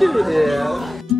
Yeah.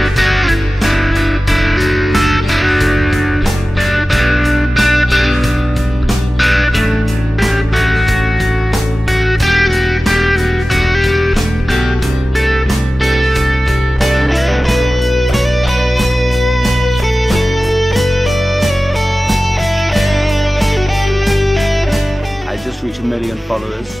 Million followers.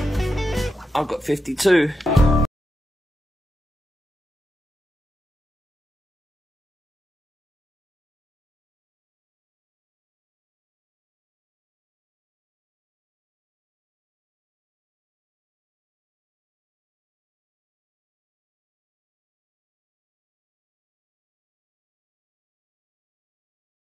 I've got 52.